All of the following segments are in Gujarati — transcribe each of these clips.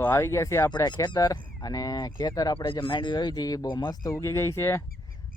તો આવી ગયા છીએ આપણે ખેતર અને ખેતર આપણે જે માંડવી આવી હતી એ બહુ મસ્ત ઉગી ગઈ છે.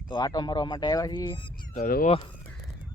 તો આટો મારવા માટે આવ્યા છીએ. તો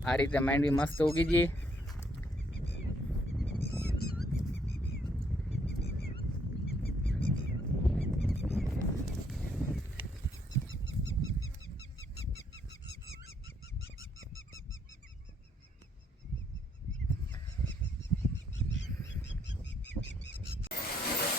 આ રીતે માંડવી મસ્ત ઉગી ગઈ.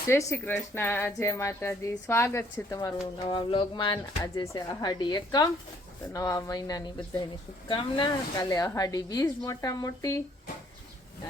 જય શ્રી કૃષ્ણ, જય માતાજી. સ્વાગત છે તમારું નવા વ્લોગમાં. આજે છે અહાડી એકમ. તો નવા મહિનાની બધાની શુભકામના. કાલે અહાડી બીજ મોટા મોટી.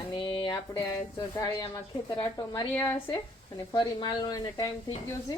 અને આપણે ઢાળિયામાં ખેતર આટો મારી આવ્યા છે અને ફરી માલનો એને ટાઈમ થઈ ગયો છે.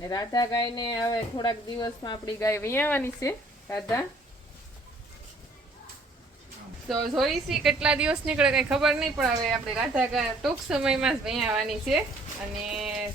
ને રાધા ગાયને હવે થોડાક દિવસમાં આપણી ગાય વૈયાવાની છે, રાધા. તો જોઈશી કેટલા દિવસ નીકળે કઈ ખબર નહીં, પણ હવે આપણે રાધા ગાય ટૂંક સમયમાં જ વૈયાવાની છે. અને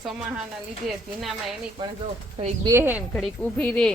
ચોમાહાના લીધે ધીનામાં એની પણ જો ઘડીક બેહે ને ઘડીક ઊભી રહે.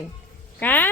કા?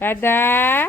રાધા?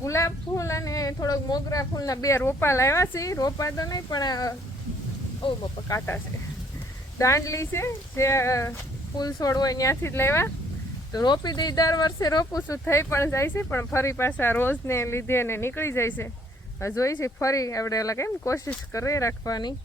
ગુલાબ ફૂલ અને થોડોક મોગરા ફૂલના બે રોપા લાવ્યા છે. રોપા તો નહીં, પણ ઓ બાપા કાંટા છે. દાંડલી છે, જે ફૂલ છોડ હોય ત્યાંથી જ લેવા તો રોપી દઈ દર વર્ષે રોપું છું. થઈ પણ જાય છે, પણ ફરી પાછા રોજને લીધે ને નીકળી જાય છે. જોઈ છે ફરી આપણે ઓલા કેમ કોશિશ કરી રાખવાની.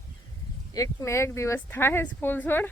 એક ને એક દિવસ થાય જ ફૂલ છોડ.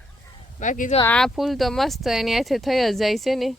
બાકી જો આ ફૂલ તો મસ્ત એની હાથે થઈ જ જાય છે ને.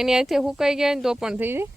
એની હાથે હુકાઈ ગયા ને તો પણ થઈ જાય.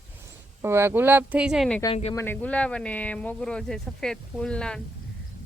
હવે આ ગુલાબ થઈ જાય ને, કારણ કે મને ગુલાબ અને મોગરો છે સફેદ ફૂલના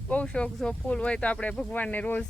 બહુ શોખ જો ફૂલ હોય તો આપણે ભગવાનને રોજ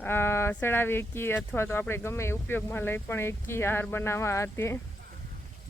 અ, ચડાવી એકી અથવા તો આપણે ગમે ઉપયોગમાં લઈ પણ એકી હાર બનાવવા તે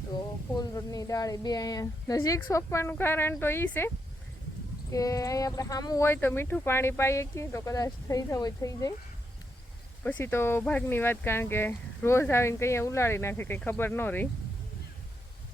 તો ફૂલની ડાળી બે અહીંયા નજીક સોંપવાનું કારણ તો એ છે કે અહીંયા આપણે સામું હોય તો મીઠું પાણી પાઈએ છીએ તો કદાચ થઈ જવું હોય થઈ જાય. પછી તો ભાગની વાત કારણ કે રોજ આવીને કંઈ ઉલાળી નાખે કંઈ ખબર ન રહી.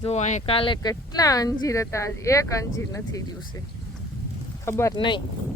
જો અહીંયા કાલે કેટલા અંજીર હતા એક અંજીર નથી દિવસે. ખબર નહીં.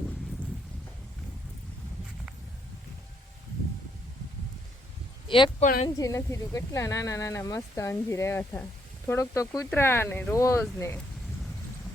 એક પણ અંજી નથી રહ્યું કેટલા નાના નાના મસ્ત અંજી રહ્યા હતા. થોડોક તો કૂતરા ને રોજ ને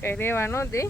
કઈ રહેવા ન દે.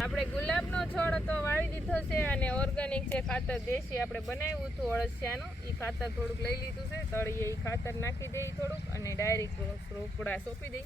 આપણે ગુલાબનો છોડ તો વાવી દીધો છે અને ઓર્ગેનિક જે ખાતર દેશી આપણે બનાવ્યું હતું અળસિયાનું એ ખાતર થોડુંક લઈ લીધું છે. તળીએ એ ખાતર નાખી દઈ થોડુંક અને ડાયરેક્ટ રોપડા સોંપી દઈ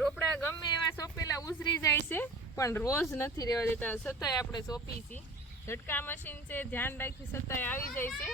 રોપડા ગમે એવા સોંપેલા ઉસરી જાય છે, પણ રોજ નથી રહેવા દેતા. છતાંય આપણે સોંપી છીએ. ઝટકા મશીન છે, ધ્યાન રાખી છતાંય આવી જાય છે.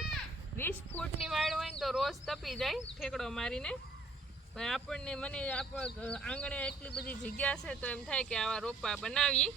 વીસ ફૂટની વાળ હોય ને તો રોજ તપી જાય ઠેકડો મારીને. પણ આપણને મને આંગણે એટલી બધી જગ્યા છે તો એમ થાય કે આવા રોપા બનાવીએ.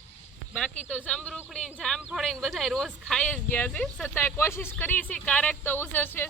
બાકી તો જમરૂખડી જામફળી ને બધા રોજ ખાઈ જ ગયા છે. છતાંય કોશિશ કરીએ છીએ ક્યારેક તો ઉઝર છે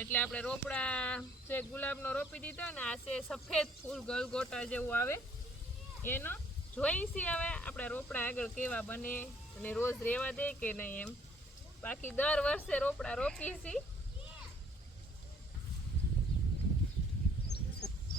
એટલે આપણે રોપડા જે ગુલાબનો રોપી દીધો ને, આ છે સફેદ ફૂલ ગલગોટા જેવું આવે. એનો જોઈ છીએ હવે આપણા રોપડા આગળ કેવા બને અને રોજ રહેવા દે કે નહીં એમ. બાકી દર વર્ષે રોપડા રોપીએ છીએ.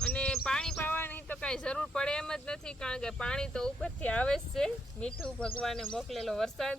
અને પાણી પાવાની તો કાંઈ જરૂર પડે એમ જ નથી, કારણ કે પાણી તો ઉપરથી આવે જ છે. મીઠું ભગવાને મોકલેલો વરસાદ.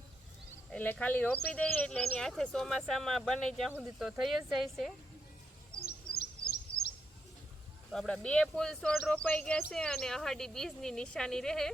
એટલે ખાલી રોપી દઈએ એટલે એની હાથે ચોમાસામાં બને જ્યાં સુધી તો થઈ જ જાય છે. તો આપણા બે ફૂલ છોડ રોપાઈ ગયા છે અને અહાડી બીજની નિશાની રહે.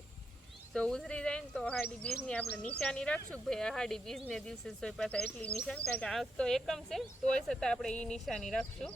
તો ઉજરી જાય ને તો અહાડી બીજની આપણે નિશાની રાખશું. ભાઈ અહાડી બીજને દિવસે સોય પાછા એટલી નિશાન, કારણ કે આ તો એકમ છે, તોય છતાં આપણે એ નિશાની રાખશું.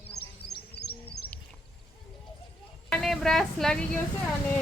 અને બ્રાસ લાગી ગયો છે અને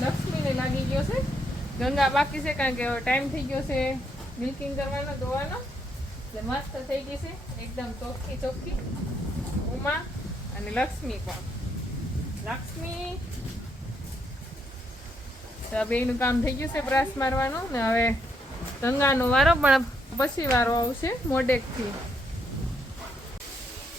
લક્ષ્મીને લાગી ગયો છે. ગંગા બાકી છે કારણ કે ટાઈમ થઈ ગયો છે મિલ્કિંગ કરવાનો, ધોવાનો. એટલે મસ્ત થઈ ગઈ છે, એકદમ ચોખ્ખી ચોખ્ખી. ઉમા અને લક્ષ્મી પણ. લક્ષ્મી તો આ બેયનું કામ થઈ ગયું છે બ્રાસ મારવાનું ને હવે ગંગાનો વારો પણ પછી વારો આવશે મોડેકથી.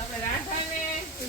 આપણે રાધાને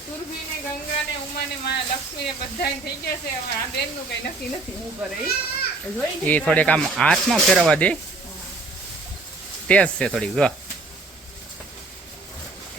સુરભીને ગંગાને ઉમાને લક્ષ્મીને બધાને થઈ ગયા છે. હવે આ બેનનું કંઈ નક્કી નથી હું કરે એ. થોડીક આમ હાથમાં ફેરવવા દે. તેજ છે થોડી ગ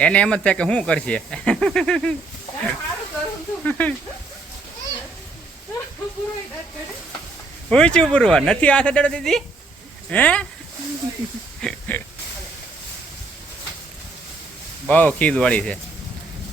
એને એમ જ થાય કે શું કરશે. સારું કરું છું. દાંત પૂરવા. નથી હાથ અડાડો દીદી? હે? બહુ ખીદ વાળી છે.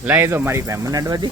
લાવી દો મારી પાસે, મને અડવા દી.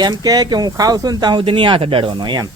એમ કે હું ખાઉં છું ને ત્યાં નહીં હાથ અડાડવાનો, એમ.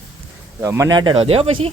તો મને અડાડવા દેવો પછી.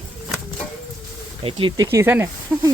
એટલી તીખી છે ને.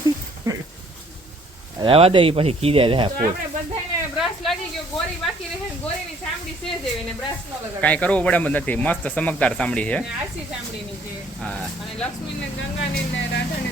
રહેવા દે પછી ખીજાય રહે ફૂલ આપણે બધાને બ્રશ લાગી ગયો ગોરી બાકી રહે ગોરીની ચામડી છે જ એવી બ્રશ ન લગાડે. કાંઈ કરવું પડે એમ નથી મસ્ત ચમકદાર સાંભળી છે. આછી ચામડીની છે. હા. અને લક્ષ્મી ને ને રાધાને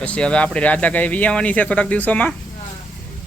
પછી હવે આપણી રાધા કઈ વિયાવાની છે થોડાક દિવસોમાં?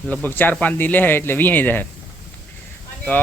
લગભગ ચાર પાંચ દી લે એટલે વિયાઈ જાય તો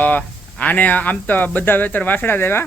આને આમ તો બધા વેતર વાસડા દેવા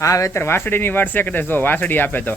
આ વેતર વાસડીની વાર છે કદાચ જો વાસડી આપે તો.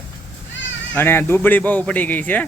અને દુબળી બહુ પડી ગઈ છે.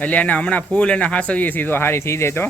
એટલે એને હમણાં ફૂલ એને હાસવીએ છીએ જો હારી થઈ જાય તો.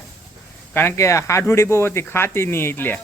કારણ કે હાઢુડી બહુ હતી ખાતી નહીં એટલે.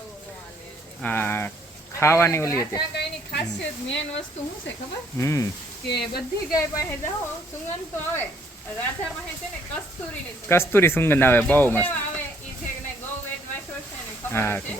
હા ખાવાની ઓલી હતી. ખાસિયત મેન વસ્તુ શું છે ખબર? હમ. કે બધી ગાય પાસે જાઓ સુગંધ તો આવે. રાધા પાસે છે ને કસ્તુરીની કસ્તુરી સુગંધ આવે બહુ મસ્ત. આવે ઈ છે ને ગૌ વેદ વાછો છે ને ખબર હા, છે?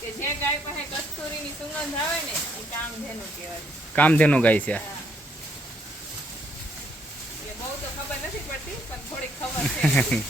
કે જે ગાય પાસે કસ્તુરીની સુગંધ આવે ને એ કામધેનુ કહેવાય. કામધેનું ગાય છે. એટલે બહુ તો ખબર નથી પડતી પણ થોડીક ખબર છે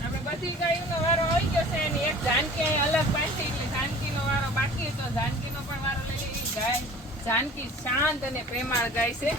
આપણે બધી ગાયોનો વારો આવી ગયો છે એની એક જાનકી અહીં અલગ પાછી એટલે જાનકીનો વારો બાકી તો જાનકીનો પણ વારો લઈ લઈએ. ગાય જાનકી શાંત અને પ્રેમાળ ગાય છે.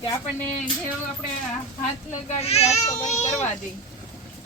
કે આપણને જેવું આપણે હાથ લગાડી હાથ તો બળી કરવા દે.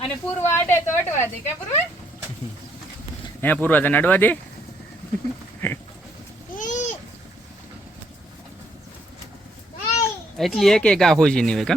અને પૂર્વ આડે તો અટવા દે. કે પૂર્વ? હે પૂર્વ તને અડવા દે? એટલી એક એક આ હોજી નહીં હોય.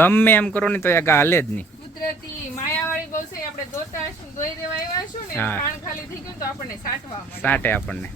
ગમે એમ કરો ને તો એક ગા હાલે જ નહીં કુદરતી માયાવાળી ગૌ છે આપણે ધોતા હશું ધોઈ દેવા આવ્યા હશું ને પાણ ખાલી થઈ ગયું તો આપણને સાટવા મળે. સાટે આપણને.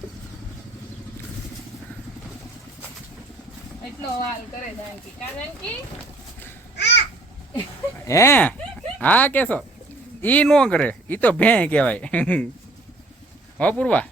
એટલો વાલ કરે જાનકી કા જાનકી હે? હા કેશો. ઈ નો કરે. ઈ તો ભે કહેવાય. હો પૂર્વા.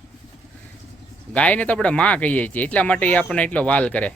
ગાયને તો આપણે માં કહીએ છીએ. એટલા માટે એ આપણને એટલો વાલ કરે.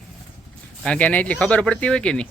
કારણ કે એને એટલી ખબર પડતી હોય કે નહીં?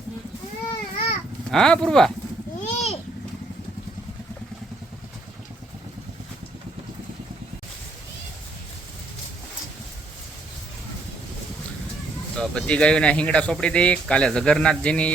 હા પૂર્વા તો બધી ગાયોના હિંગડા સોંપડી દઈ. કાલે જગન્નાથજીની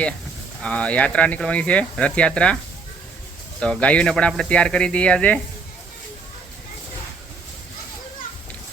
યાત્રા નીકળવાની છે રથયાત્રા. તો ગાયોને પણ આપણે તૈયાર કરી દઈએ આજે.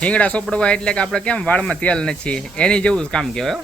હિંગડા સોંપડવા એટલે કે આપણે કેમ વાળમાં તેલ નથી? એની જેવું જ કામ કહેવાય હો.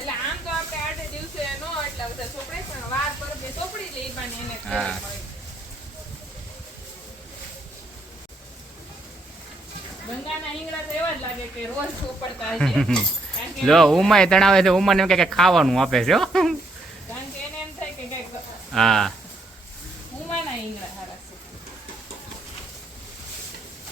ગંગાના હિંગડા તો એવા જ લાગે કે રોજ ચોપડતા હશે. કારણ કે લો ઉમાય તણાવે છે ઉમાને એમ કે ખાવાનું આપે છે હો.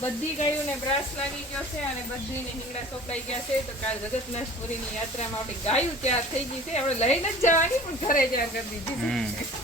બધી ગાયોને બ્રાસ લાગી ગયો છે અને બધીને હિંગડા સોપલાઈ ગયા છે. તો કાલ જગન્નાથપુરીની યાત્રામાં આપણી ગાયું ત્યાં થઈ ગઈ છે. આપણે લઈને જ જવાની પણ ઘરે જ્યાં કરી દીધી છે.